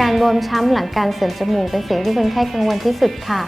การบวมช้ำหลังการเสริมจมูกเป็นสิ่งที่คนไข้กังวลที่สุดค่ะ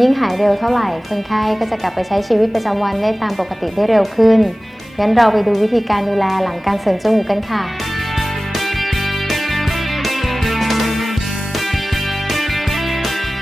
ยิ่งหายเร็วเท่าไหร่ คนไข้ก็จะกลับไปใช้ชีวิตประจำวันได้ตามปกติได้เร็วขึ้น งั้นเราไปดูวิธีการดูแลหลังการเสริมจมูกกันค่ะ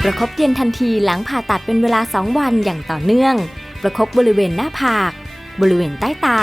ประคบเย็นทันทีหลังผ่าตัดเป็นเวลา 2 วันอย่างต่อเนื่อง ประคบบริเวณหน้าผาก บริเวณใต้ตา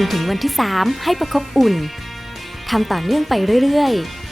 นถึงวันที่ 3 ให้ประคบอุ่นทำต่อเนื่องไปเรื่อยๆ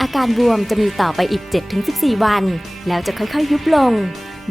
อาการบวมจะมีต่อไปอีก 7-14 วัน แล้วจะค่อยๆ ยุบลง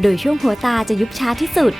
โดยช่วงหัวตาจะยุบช้าที่สุด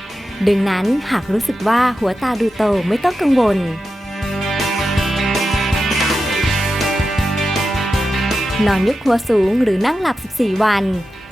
ดังนั้นหากรู้สึกว่าหัวตาดูโตไม่ต้องกังวล นอนยกหัวสูงหรือนั่งหลับ 14 วัน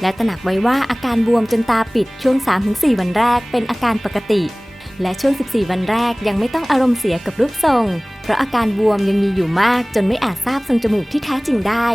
และตระหนักไว้ว่าอาการบวมจนตาปิดช่วง 3-4 วันแรกเป็นอาการปกติ และช่วง 14 วันแรกยังไม่ต้องอารมณ์เสียกับรูปทรง เพราะอาการบวมยังมีอยู่มากจนไม่อาจทราบทรงจมูกที่แท้จริงได้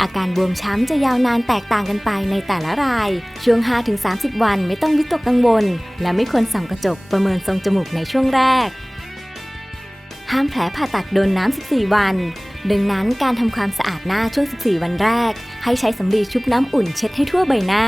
อาการบวมช้ำจะยาวนานแตกต่างกันไปในแต่ละราย ช่วง 5-30 วันไม่ต้องวิตกกังวล และไม่ควรส่องกระจกประเมินทรงจมูกในช่วงแรก ห้ามแผลผ่าตัดโดนน้ำ 14 วัน ดังนั้นการทำความสะอาดหน้าช่วง 14 วันแรก ให้ใช้สำลีชุบน้ำอุ่นเช็ดให้ทั่วใบหน้า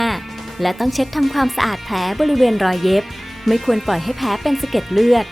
และต้องเช็ดทำความสะอาดแผลบริเวณรอยเย็บ ไม่ควรปล่อยให้แผลเป็นสะเก็ดเลือด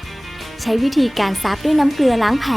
ใช้วิธีการซับด้วยน้ำเกลือล้างแผล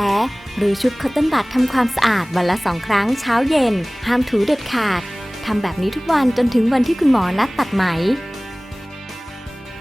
หรือชุบคอตเทนบัดทำความสะอาดวันละสองครั้งเช้าเย็น ห้ามถูเด็ดขาดทำแบบนี้ทุกวันจนถึงวันที่คุณหมอนัดตัดไหม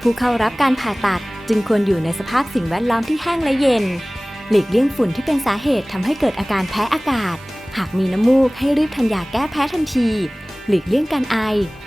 ผู้เข้ารับการผ่าตัดจึงควรอยู่ในสภาพสิ่งแวดล้อมที่แห้งและเย็น หลีกเลี่ยงฝุ่นที่เป็นสาเหตุทำให้เกิดอาการแพ้อากาศ หากมีน้ำมูกให้รีบทานยาแก้แพ้ทันที หลีกเลี่ยงการไอ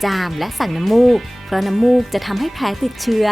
จาม และสั่งน้ำมูก เพราะน้ำมูกจะทำให้แผลติดเชื้อ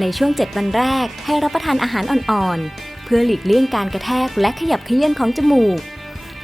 ในช่วง 7 วันแรกให้รับประทานอาหารอ่อนๆ เพื่อหลีกเลี่ยงการกระแทกและขยับเขยื้อนของจมูก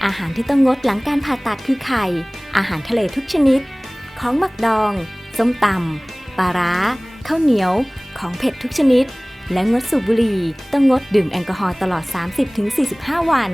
อาหารที่ต้องงดหลังการผ่าตัดคือไข่ อาหารทะเลทุกชนิด ของหมักดอง ส้มตำปลาร้า ข้าวเหนียว ของเผ็ดทุกชนิด และงดสูบบุหรี่ต้องงดดื่มแอลกอฮอล์ตลอด 30-45 วัน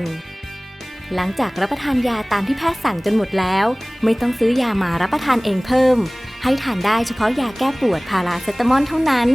หลังจากรับประทานยาตามที่แพทย์สั่งจนหมดแล้ว ไม่ต้องซื้อยามารับประทานเองเพิ่ม ให้ทานได้เฉพาะยาแก้ปวดพาราเซตามอลเท่านั้น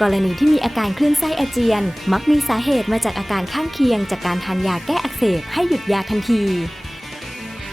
กรณีที่มีอาการคลื่นไส้อาเจียน มักมีสาเหตุมาจากอาการข้างเคียง จากการทานยาแก้อักเสบให้หยุดยาทันที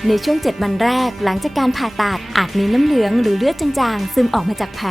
ในช่วง 7 วันแรกหลังจากการผ่าตัดอาจมีน้ำเหลืองหรือเลือดจางๆ ซึมออกมาจากแผล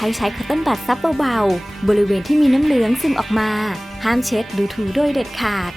ให้ใช้คอตตอนบัดซับเบาๆ บริเวณที่มีน้ำเหลืองซึมออกมา ห้ามเช็ดหรือถูโดยเด็ดขาด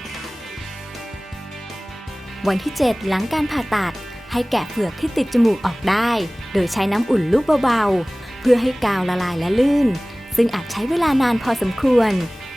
วันที่ 7 หลังการผ่าตัด ให้แกะเปลือกที่ติดจมูกออกได้ โดยใช้น้ำอุ่นลูกเบาๆ เพื่อให้กาวละลายและลื่น ซึ่งอาจใช้เวลานานพอสมควร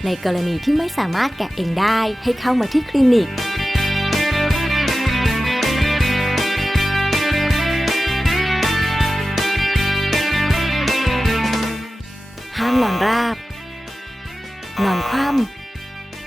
ในกรณีที่ไม่สามารถแกะเองได้ให้เข้ามาที่คลินิก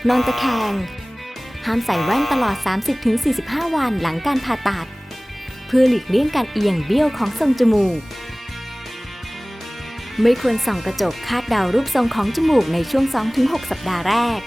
นอนตะแคง ห้ามใส่แว่นตลอด 30-45 วันหลังการผ่าตัด เพื่อหลีกเลี่ยงการเอียงเบี้ยวของทรงจมูก ไม่ควรส่องกระจกคาดเดารูปทรงของจมูกในช่วง 2-6 สัปดาห์แรก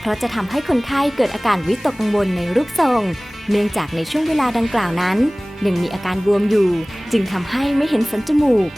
เพราะจะทำให้คนไข้เกิดอาการวิตกกังวลในรูปทรง เนื่องจากในช่วงเวลาดังกล่าวนั้น ยังมีอาการบวมอยู่ จึงทำให้ไม่เห็นสันจมูก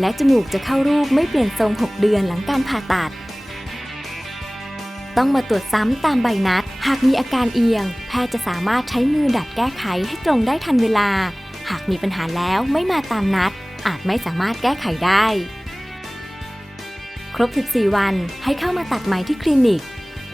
และจมูกจะเข้ารูปไม่เปลี่ยนทรง 6 เดือนหลังการผ่าตัด ต้องมาตรวจซ้ำตามใบนัด หากมีอาการเอียง แพทย์จะสามารถใช้มือดัดแก้ไขให้ตรงได้ทันเวลา หากมีปัญหาแล้วไม่มาตามนัด อาจไม่สามารถแก้ไขได้ ครบ 14 วันให้เข้ามาตัดไหมที่คลินิก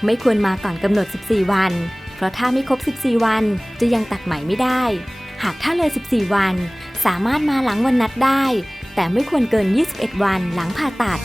ไม่ควรมาก่อนกำหนด 14 วัน เพราะถ้าไม่ครบ 14 วันจะยังตัดไหมไม่ได้ หากถ้าเลย 14 วัน สามารถมาหลังวันนัดได้ แต่ไม่ควรเกิน 21 วันหลังผ่าตัด